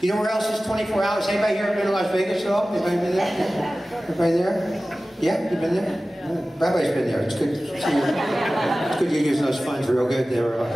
You know where else is 24 hours? Anybody here been to Las Vegas at all? Anybody been there? Everybody there? Yeah, you been there? Rabbi's been there. It's good to see you. It's good you're using those funds real good there uh,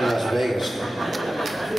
in Las Vegas.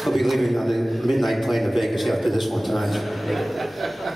I'll be leaving on the midnight plane to Vegas after this one tonight.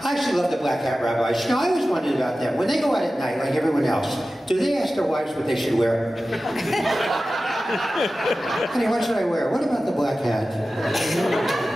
I actually love the black hat rabbis. You know, I always wondered about them. When they go out at night, like everyone else, do they ask their wives what they should wear? Honey, what should I wear? What about the black hat?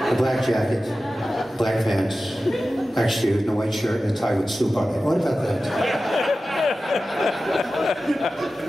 The black jacket, black pants, black shoes, and a white shirt, and a tie with soup on it. What about that?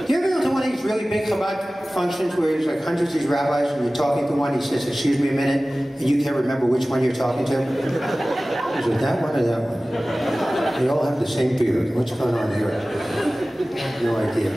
Do you ever go to one of these really big Chabad functions where there's like hundreds of these rabbis and you're talking to one, he says, excuse me a minute, and you can't remember which one you're talking to? Is it that one or that one? They all have the same beard. What's going on here? No idea.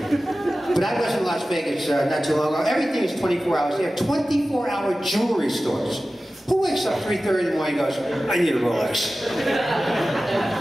But I was in Las Vegas uh, not too long ago. Everything is 24 hours. They have 24-hour jewelry stores. Who wakes up 3.30 in the morning and goes, I need a Rolex?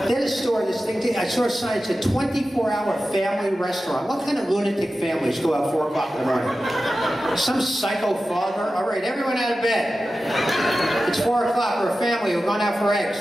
Then a store, this thing, I saw a sign, it said 24-hour family restaurant. What kind of lunatic families go out 4 o'clock in the morning? Some psycho father? All right, everyone out of bed. It's 4 o'clock, we're a family, we're going out for eggs.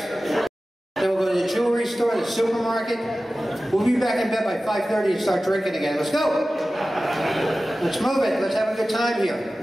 Then we'll go to the jewelry store, supermarket. We'll be back in bed by 5.30 and start drinking again. Let's go. Let's move it. Let's have a good time here.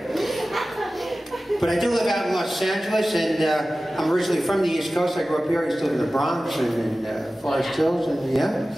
But I do live out in Los Angeles, and uh, I'm originally from the East Coast. I grew up here. I used to live in the Bronx and in uh, Forest Hills, and yeah.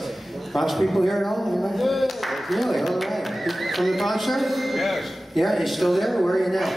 Bronx people here at all? Anybody? Really? All right. From the Bronx, sir? Yes, Yeah, you still there? Where are you now?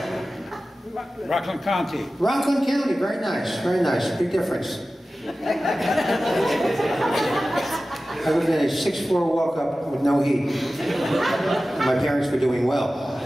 Rockland County. Rockland County. Very nice. Very nice. Big difference. I lived in a six-floor walk-up with no heat. My parents were doing well.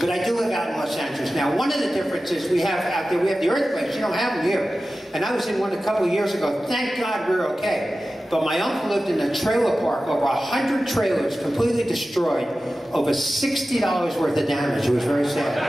But I do live out in Los Angeles. Now, one of the differences we have out there, we have the earthquakes. You don't have them here. And I was in one a couple of years ago. Thank God we're okay. But my uncle lived in a trailer park, over 100 trailers, completely destroyed, over $60 worth of damage. It was very sad.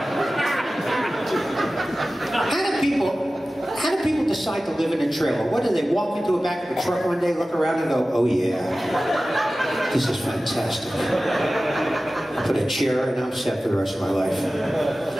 How do people, how do people decide to live in a trailer? What do they walk into the back of a truck one day, look around and go, oh yeah, this is fantastic. Put a chair and I'm set for the rest of my life.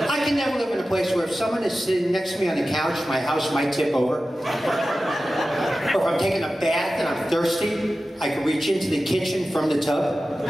I can never live in a place where if someone is sitting next to me on the couch, my house might tip over. Or if I'm taking a bath and I'm thirsty, I can reach into the kitchen from the tub.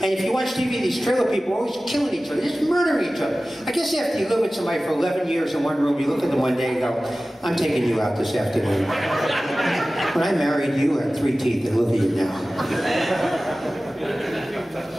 And if you watch TV, these trailer people are always killing each other, just murdering each other. I guess after you live with somebody for 11 years in one room, you look at them one day and go, I'm taking you out this afternoon. When I married you, you had three teeth, and look at you now.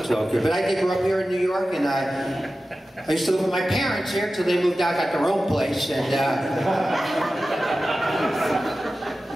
So good. But I did grow up here in New York, and I, I used to live with my parents here till they moved out, got their own place, and uh,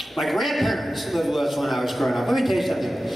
my grandparents lived with us when I was growing up. Let me tell you something.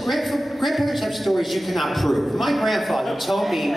Grandparents have stories you cannot prove. My grandfather told me,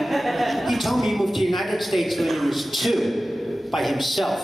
he told me he moved to the United States when he was two, by himself.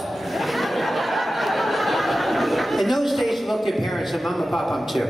In those days, you looked at parents and said, Mama, Pop, I'm two.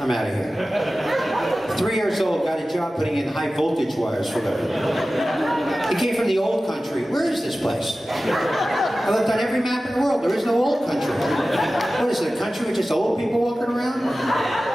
I'm out of here. Three years old, got a job putting in high voltage wires for them. He came from the old country. Where is this place? I looked on every map in the world. There is no old country. What is it, a country with just old people walking around?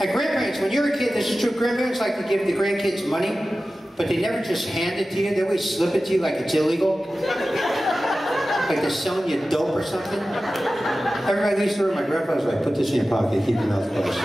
Like grandparents, when you're a kid, this is true, grandparents like to give the grandkids money, but they never just hand it to you. They always slip it to you like it's illegal. Like they're selling you dope or something. Everybody leaves the room, my grandfather's like, put this in your pocket, keep your mouth closed.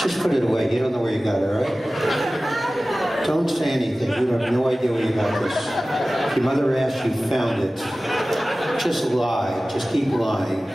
Just put it away, you don't know where you got it, all right? Don't say anything, you have no idea where you got this. If your mother asked, you found it. Just lie, just keep lying.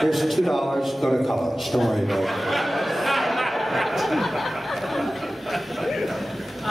Here's two dollars, go to college, don't worry about it.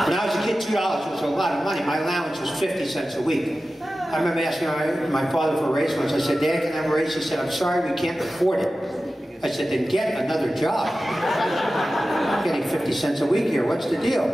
When I was a kid, two dollars was a lot of money. My allowance was 50 cents a week. I remember asking my, my father for a raise once. I said, Dad, can I have a raise? He said, I'm sorry, we can't afford it. I said, then get another job. I'm getting 50 cents a week here. What's the deal?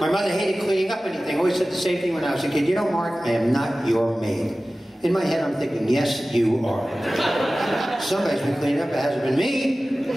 My mother hated cleaning up anything. Always said the same thing when I was a kid. You know, Mark, I am not your maid. In my head, I'm thinking, yes, you are. Somebody's been cleaning up. It hasn't been me.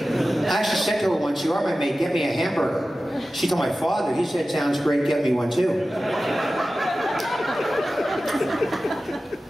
I actually said to her once, you are my maid. Get me a hamburger. She told my father. He said, sounds great. Get me one, too.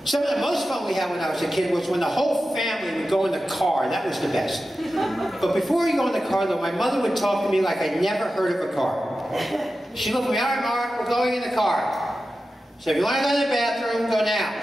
Some of the most fun we had when I was a kid was when the whole family would go in the car. That was the best. But before we go in the car, though, my mother would talk to me like I'd never heard of a car. She looked at me, all right, Mark, we're going in the car. So if you want to go to the bathroom, go now.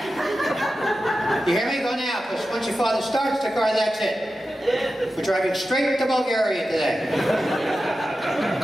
You hear me? Go now, because once your father starts the car, that's it. We're driving straight to Bulgaria today.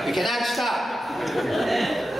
We cannot stop.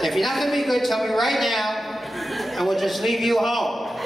If you're not going to be good, tell me right now, and we'll just leave you home.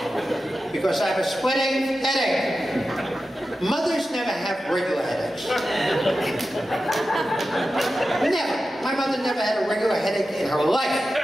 Because I have a splitting headache. Mothers never have regular headaches. never. My mother never had a regular headache in her life.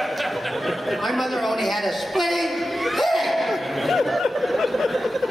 My mother only had a splitting headache.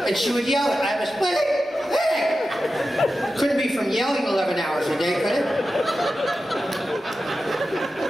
And she would yell, I have a splitting headache. Couldn't be from yelling 11 hours a day, could it?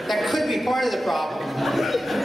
That could be part of the problem.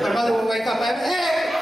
My mother would wake up, I have a headache.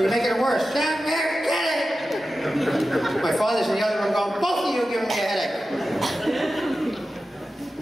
You're making it worse. Down there, get it. My father's in the other room going, both of you giving me a headache.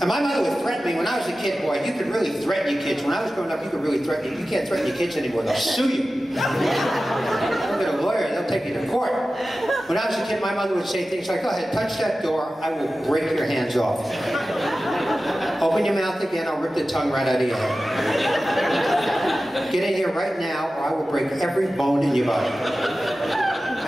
And my mother would threaten me when I was a kid, boy, you could really threaten your kids. When I was growing up, you could really threaten You can't threaten your kids anymore, they'll sue you. Look at a lawyer, they'll take you to court. When I was a kid, my mother would say things like, go ahead, touch that door, I will break your hands off. Open your mouth again, I'll rip the tongue right out of your head. Get in here right now, or I will break every bone in your body.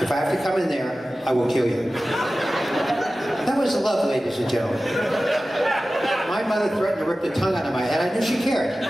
If I have to come in there, I will kill you. That was love, ladies and gentlemen. My mother threatened to rip the tongue out of my head. I knew she cared.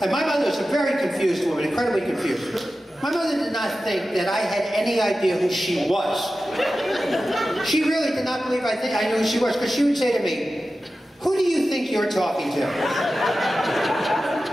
And my mother was a very confused woman, incredibly confused. My mother did not think that I had any idea who she was. She really did not believe I, think I knew who she was, because she would say to me, who do you think you're talking to?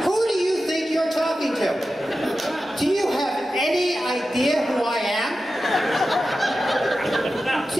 who do you think you're talking to? Do you have any idea who I am?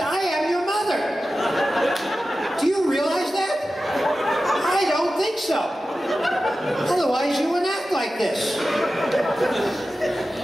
I am your mother. Do you realize that? I don't think so. Otherwise, you wouldn't act like this.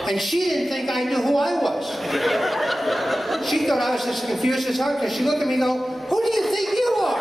And she didn't think I knew who I was. She thought I was as confused as her because she looked at me and go, who do you think you are?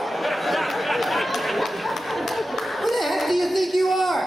Who the heck do you think you are?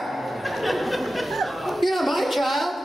You're not my child.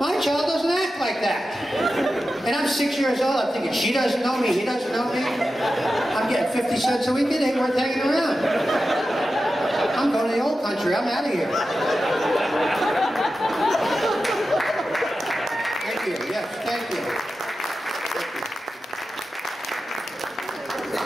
My child doesn't act like that. And I'm six years old. I'm thinking, she doesn't know me, he doesn't know me. I'm getting 50 cents a week. It ain't worth hanging around. I'm going to the old country. I'm out of here. Thank you. Yes, thank you.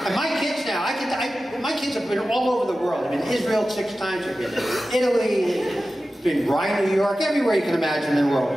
And my kids now, I get, I, my kids have been all over the world. I've been to Israel six times. I've been to Italy, been Rye, New York, everywhere you can imagine in the world.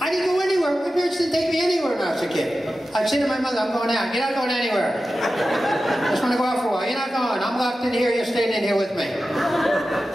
I didn't go anywhere. My parents didn't take me anywhere when I was a kid. I'd say to my mother, I'm going out. You're not going anywhere. I just want to go out for a while. You're not going. I'm locked in here. You're staying in here with me.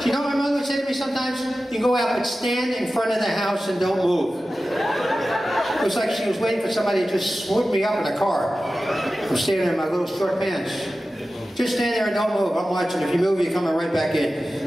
Do you know what my mother would say to me sometimes? You go out, but stand in front of the house and don't move. It was like she was waiting for somebody to just swoop me up in a car. I'm standing in my little short pants. Just stand there and don't move. I'm watching. If you move, you're coming right back in.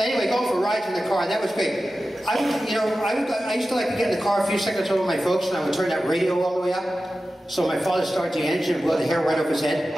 Anyway, going for rides in the car, that was great. I would, you know, I, would, I used to like to get in the car a few seconds over my folks, and I would turn that radio all the way up. So my father started the engine and blow the hair right off his head.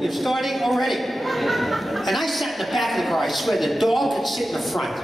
It's starting already. And I sat in the back of the car. I swear, the dog could sit in the front.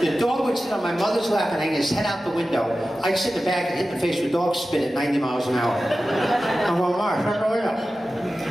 The dog would sit on my mother's lap and hang his head out the window. I'd sit in the back and hit the face with dog spit at 90 miles an hour. I'm going, Mark.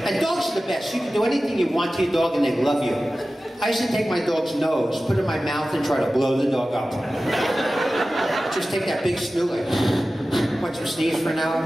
And dogs are the best. You can do anything you want to your dog and they love you. I used to take my dog's nose, put it in my mouth, and try to blow the dog up. Just take that big snoot, like, watch him sneeze for an hour.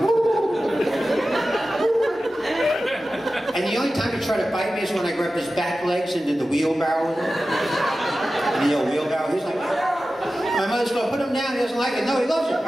And the only time he tried to bite me is when I grabbed his back legs and did the wheelbarrow. And the old wheelbarrow, he's like, ah. my mother's gonna put him down, he doesn't like it. No, he loves it.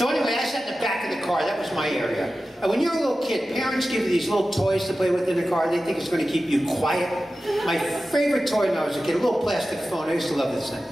So anyway, I the back of the car, that was my area. And when you're a little kid, parents give you these little toys to play with in the car. They think it's going to keep you quiet. My favorite toy when I was a kid, a little plastic phone. I used to love this thing.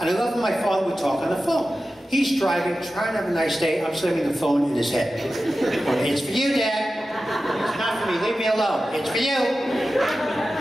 And I loved when my father would talk on the phone. He's driving, trying to have a nice day. I'm slamming the phone in his head. it's for you, Dad. It's not for me. Leave me alone. It's for you.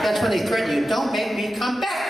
That's when they threaten you. Don't make me come back.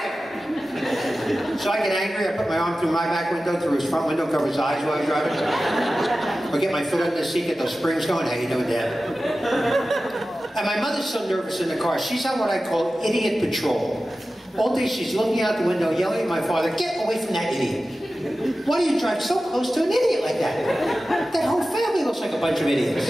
So I get angry. I put my arm through my back window, through his front window, cover his eyes while he's driving. Or get my foot under the seat, get those springs going. How you doing, Dad? And my mother's so nervous in the car. She's on what I call idiot patrol. All day she's looking out the window, yelling at my father, get away from that idiot. Why do you drive so close to an idiot like that? That whole family looks like a bunch of idiots.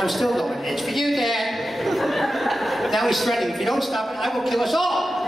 I'm still going, it's for you, Dad. Now he's threatening, if you don't stop it, I will kill us all.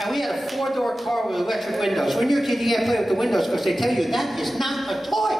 And we had a four-door car with electric windows. When you're a kid, you can't play with the windows because they tell you that is not a toy.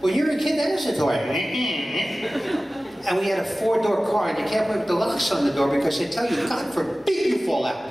When you're a kid, that is a toy. And we had a four-door car, and you can't put the locks on the door because they tell you, God forbid you fall out.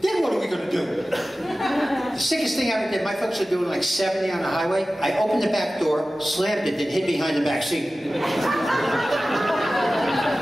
Then what are we going to do? The sickest thing I ever did, my folks are doing like 70 on the highway. I opened the back door, slammed it, then hid behind the back seat.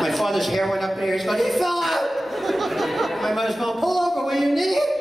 my father's hair went up in the air. He's going, he fell out. My mother's going, pull over, will you, idiot?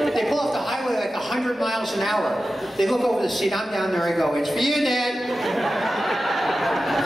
They pull off the highway like 100 miles an hour. They look over the seat. I'm down there. I go, it's for you, Dad.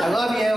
I love you.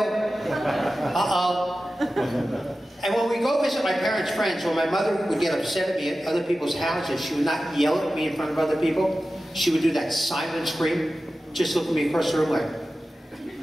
Uh-oh. And when we go visit my parents' friends, when my mother would get upset at me at other people's houses, she would not yell at me in front of other people. She would do that silent scream, just look at me across the room like,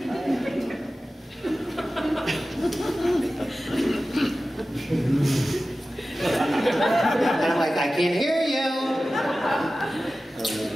and I'm like, I can't hear you.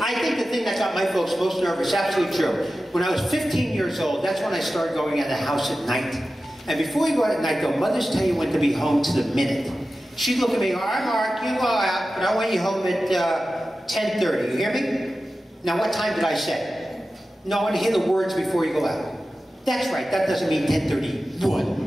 I think the thing that got my folks most nervous, absolutely true. When I was 15 years old, that's when I started going out of the house at night. And before you go out at night, though, mothers tell you when to be home to the minute. She'd look at me, all right, Mark, you go out, but I want you home at uh, 10.30. You hear me? Now, what time did I say? No, I want to hear the words before you go out. That's right, that doesn't mean 10.31.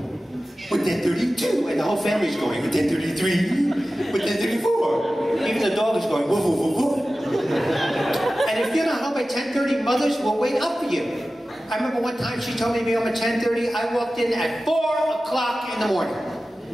With 10.32, and the whole family's going, with 10.33, with 10.34. Even the dog is going, woof, woof, woof, woof. And if you're not home by 10.30, mothers will wait up for you. I remember one time she told me to be home at 10.30. I walked in at 4 o'clock in the morning.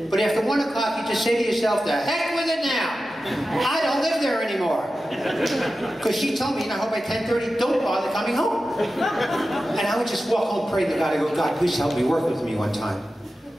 But after 1 o'clock, you just say to yourself, the heck with it now. I don't live there anymore. Because she told me, you're not home by 10.30, don't bother coming home. And I would just walk home praying to God. I go, God, please help me work with me one time.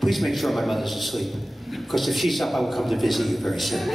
Please make sure my mother's asleep. Because if she's up, I will come to visit you very soon.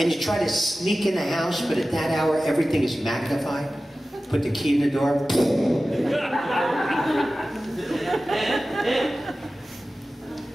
And you try to sneak in the house, but at that hour, everything is magnified. Put the key in the door.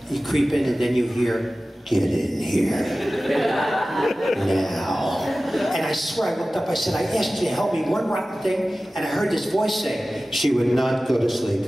You creep in and then you hear, get in here. Now. And I swear, I looked up, I said, I asked you to help me one rotten thing, and I heard this voice say, she would not go to sleep.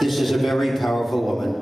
This is a very powerful woman.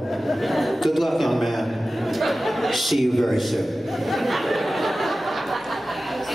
Good luck, young man. See you very soon.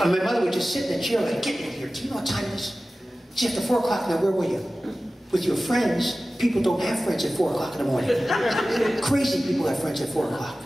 And my mother would just sit in the chair like, get in here. Do you know what time it is? It's after 4 o'clock now. Where were you? With your friends. People don't have friends at 4 o'clock in the morning. Crazy people have friends at 4 o'clock.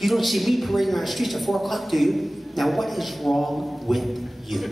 You don't see me parading around the streets at 4 o'clock, do you? Now, what is wrong with you?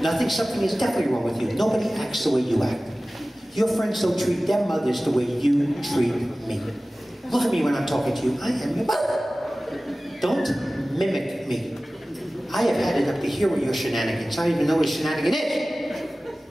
Nothing, something is definitely wrong with you. Nobody acts the way you act. Your friends don't treat their mothers the way you treat me. Look at me when I'm talking to you. I am your mother. Don't mimic me. I have had it up to here with your shenanigans. I don't even know what a shenanigan is.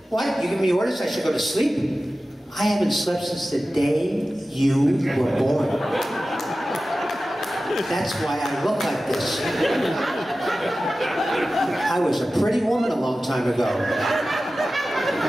What? You give me orders I should go to sleep? I haven't slept since the day you were born. That's why I look like this. I was a pretty woman a long time ago.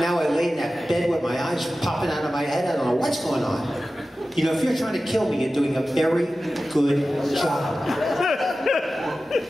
Now I lay in that bed with my eyes popping out of my head. I don't know what's going on. You know, if you're trying to kill me, you're doing a very good job.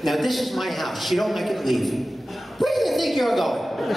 Now, this is my house. You don't like it, leave. Where do you think you're going?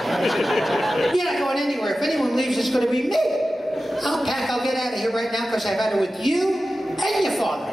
You're not going anywhere. If anyone leaves, it's going to be me. I'll pack, I'll get out of here right now because I've had it with you and your father.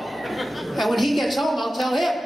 And when he gets home, I'll tell him.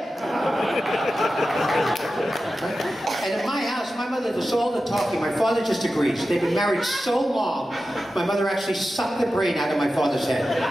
And in my house, my mother does all the talking. My father just agrees. They've been married so long, my mother actually sucked the brain out of my father's head.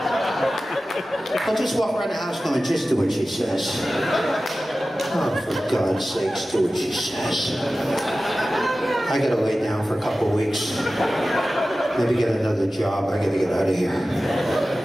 I'll just walk around the house going, just do what she says. Oh, for God's sakes, do what she says. I gotta lay down for a couple weeks. Maybe get another job. I gotta get out of here.